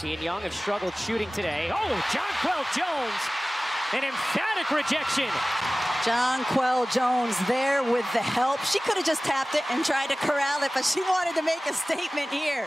Seeing Young have struggled shooting today. Oh, Jonquel Jones, an emphatic rejection. Jonquel Jones there with the help. She could have just tapped it and tried to corral it, but she wanted to make a statement here.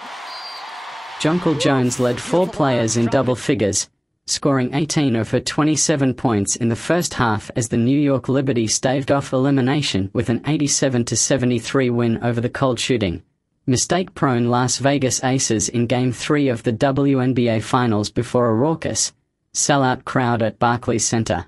Jonquel Jones led four players in double figures, scoring 18 of her 27 points in the first half as the New York Liberty staved off elimination with an 87-73 win over the cold shooting. Mistake-prone Las Vegas Aces in Game 3 of the WNBA Finals before a raucous, sellout crowd at Barclays Center.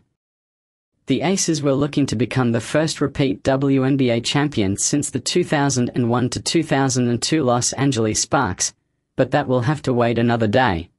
The Aces were looking to become the first repeat WNBA champion since the 2001-2002 Los Angeles Sparks, but that will have to wait another day.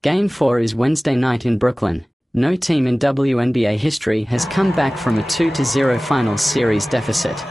Game 4 is Wednesday night in Brooklyn. No team in WNBA history has come back from a 2-0 finals series deficit.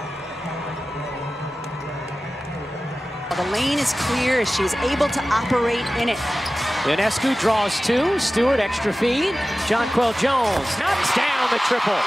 The lane is clear as she's able to operate in it. Ionescu draws two. Stewart extra feed. Jonquel Jones knocks down the triple.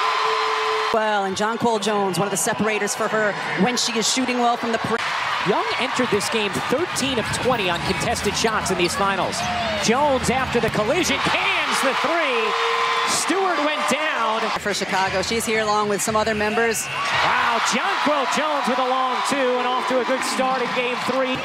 Well, and Jonquel Jones, one of the separators for her when she is shooting well from the perimeter. Young entered this game 13 of 20 on contested shots in these finals. Jones, after the collision, cans the three. Stewart went down. For Chicago, she's here along with some other members. Wow, Jonquel Jones with a long two and off to a good start in game three.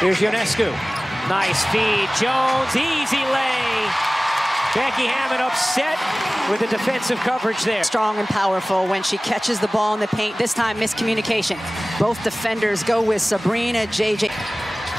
Here's Ionescu. Nice feed. Jones, easy lay. Becky Hammon upset with the defensive coverage there. Strong and powerful when she catches the ball in the paint. This time, miscommunication. Both defenders go with Sabrina JJ.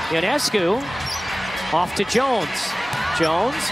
Ionescu off to Jones. Jones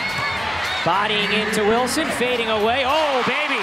bodying into Wilson, fading away. Oh, baby.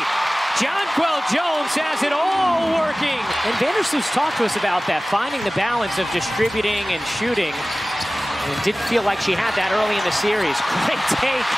Jonquel Jones has it all working. And Vandersloot's talked to us about that, finding the balance of distributing and shooting. And didn't feel like she had that early in the series. Great take.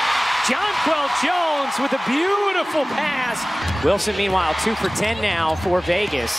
Jonquel Jones with a beautiful pass. Wilson, meanwhile, two for 10 now for Vegas.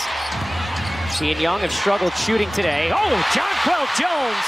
She and Young have struggled shooting today. Oh, Jonquel Jones,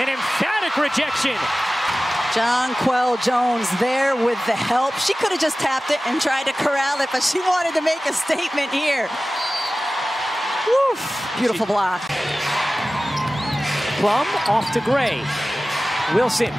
an emphatic rejection. Jonquel Jones there with the help. She could have just tapped it and tried to corral it, but she wanted to make a statement here. Woof, beautiful block. Plum off to Gray. Wilson,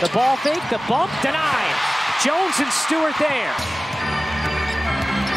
the ball fake, the bump, denied. Jones and Stewart there.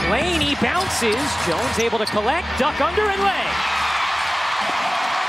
Laney bounces. Jones able to collect, duck under, and lay.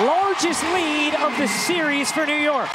Largest lead of the series for New York.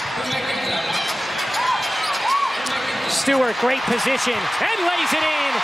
Stewart, great position, and lays it in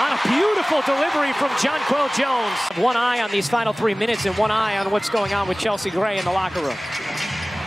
on a beautiful delivery from Jonquel Jones. One eye on these final three minutes and one eye on what's going on with Chelsea Gray in the locker room.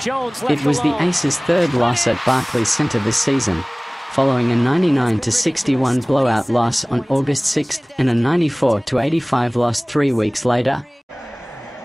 Jones It was alone. the Aces' third loss at Barclays Center this season, following a 99-61 blowout loss on August 6th and a 94-85 loss three weeks later.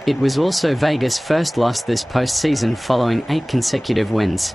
It was also Vegas' first loss this postseason following eight consecutive wins.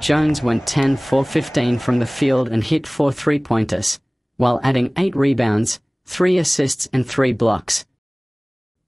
Jones went 10 for 15 from the field and hit four three-pointers, while adding eight rebounds, three assists and three blocks.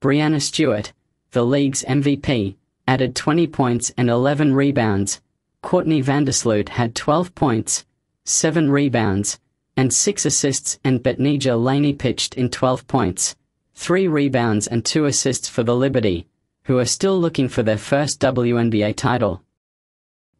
Breanna Stewart, the league's MVP, added 20 points and 11 rebounds. Courtney Vandersloot had 12 points, 7 rebounds, and 6 assists and Betnijah Laney pitched in 12 points, 3 rebounds and 2 assists for the Liberty, who are still looking for their first WNBA title.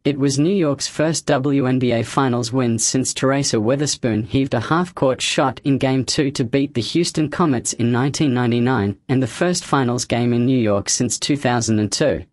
It was New York's first WNBA Finals win since Teresa Weatherspoon heaved a half-court shot in Game 2 to beat the Houston Comets in 1999 and the first Finals game in New York since 2002.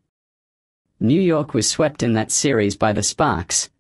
New York was swept in that series by the Sparks.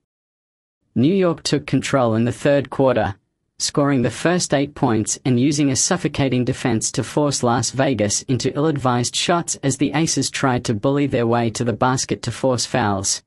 New York took control in the third quarter, scoring the first eight points and using a suffocating defense to force Las Vegas into ill-advised shots as the Aces tried to bully their way to the basket to force fouls.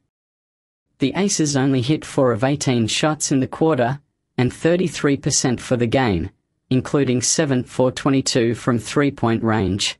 The Aces only hit 4 of 18 shots in the quarter, and 33% for the game, including 7 for 22 from three-point range.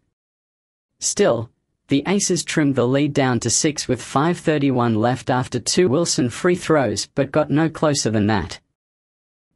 Still, the Aces trimmed the lead down to 6 with 5.31 left after two Wilson free throws but got no closer than that.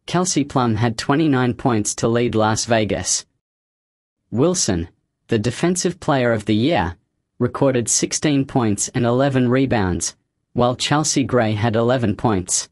Kelsey Plum had 29 points to lead Las Vegas. Wilson, the Defensive Player of the Year, recorded 16 points and 11 rebounds, while Chelsea Gray had 11 points.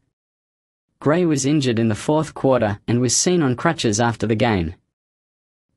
Gray was injured in the fourth quarter and was seen on crutches after the game.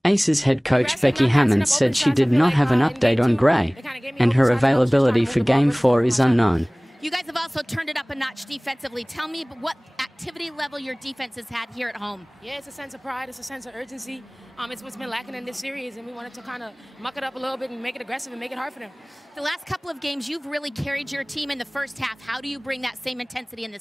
Aces head coach Becky Hammon said she did not have an update on Gray, and her availability for Game 4 is unknown. You guys have also turned it up a notch defensively. Tell me what activity level your defense has had here at home. Yeah, it's a sense of pride. It's a sense of urgency. Um, it's what's been lacking in this series, and we wanted to kind of muck it up a little bit and make it aggressive and make it hard for them. The last couple of games, you've really carried your team in the first half. How do you bring that same intensity in the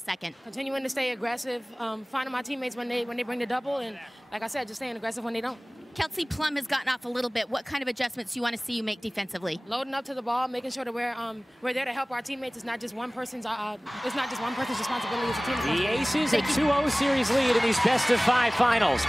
second? Continuing to stay aggressive, um, finding my teammates when they when they bring the double, and like I said, just staying aggressive when they don't. Kelsey Plum has gotten off a little bit. What kind of adjustments do you want to see you make defensively? Loading up to the ball, making sure that we're um, we're there to help our teammates. It's not just one person's uh, uh it's not just one person's responsibility. It's a team. The Aces a 2-0 series lead in these best of five finals.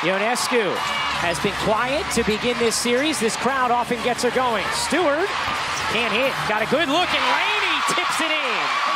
Ionescu has been quiet to begin this series. This crowd often gets her going. Stewart can't hit. Got a good look and Rainey tips it in.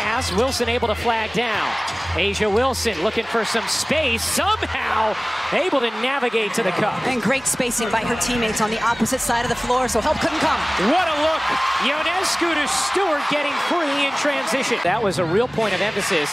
Pass, Wilson able to flag down. A'ja Wilson looking for some space, somehow able to navigate to the cup. And great spacing by her teammates on the opposite side of the floor, so help couldn't come. What a look. Ionescu to Stewart getting free in transition. That was a real point of emphasis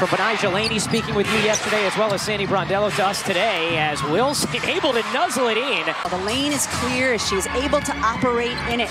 for Betnijah Laney speaking with you yesterday as well as Sandy Brondello to us today as Wilson able to nuzzle it in. The lane is clear as she's able to operate in it.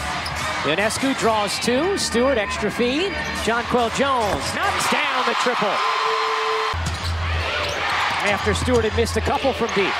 Ionescu draws two. Stewart extra feed. Jonquel Jones knocks down the triple. After Stewart had missed a couple from deep.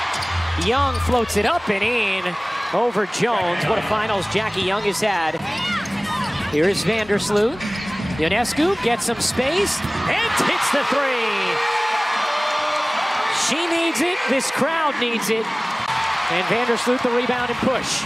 Young floats it up and in over Jones. What a finals Jackie Young has had. Here is Vandersloot. Ionescu gets some space and hits the three. She needs it. This crowd needs it. And Vandersloot the rebound and push.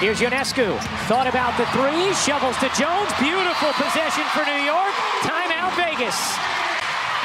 Here's Ionescu. Thought about the three. Shovels to Jones. Beautiful possession for New York. Timeout Vegas.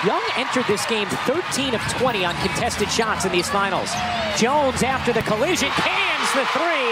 Young entered this game 13 of 20 on contested shots in these finals. Jones, after the collision, cans the three.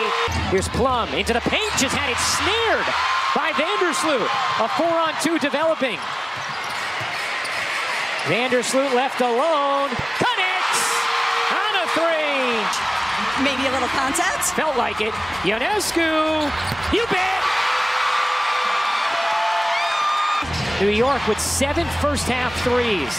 Here's Plum into the paint, just had it snared by Vandersloot. A four-on-two developing. Vandersloot left alone. Maybe a little contact? Felt like it. Ionescu, you bet. New York with seven first half threes.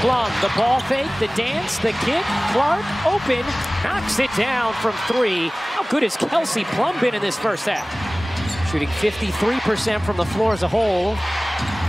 Plum, the ball fake, the dance, the kick. Clark, open, knocks it down from three. How good has Kelsey Plum been in this first half? Shooting 53% from the floor as a whole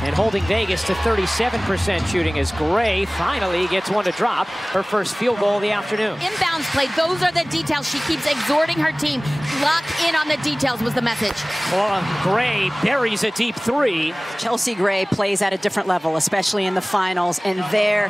and holding Vegas to 37% shooting as Gray finally gets one to drop her first field goal of the afternoon. Inbounds play, those are the details. She keeps exhorting her team. Lock in on the details was the message. Well, uh, Gray buries a deep three. Chelsea Gray plays at a different level, especially in the finals, and there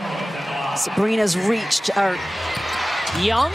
Sabrina's reached. Or... Young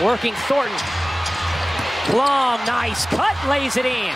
working Thornton. Plum, nice cut, lays it in.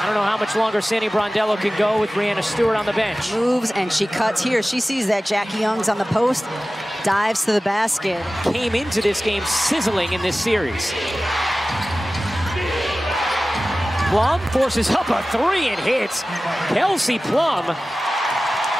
I don't know how much longer Sandy Brondello can go with Breanna Stewart on the bench. Moves and she cuts here. She sees that Jackie Young's on the post, dives to the basket. Came into this game sizzling in this series. Plum forces up a three and hits. Kelsey Plum.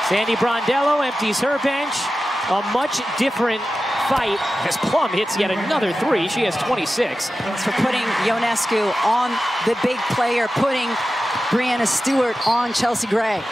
Sandy Brondello empties her bench. A much different fight as Plum hits yet another three. She has 26. Thanks for putting Ionescu on the big player, putting Breanna Stewart on Chelsea Gray.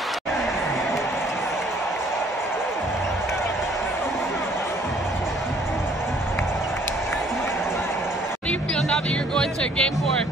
How do you feel now that you're going to game four?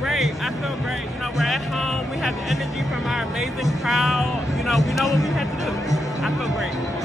Great. I feel great. You know, we're at home. We have the energy from our amazing crowd. You know, we know what we have to do. I feel great.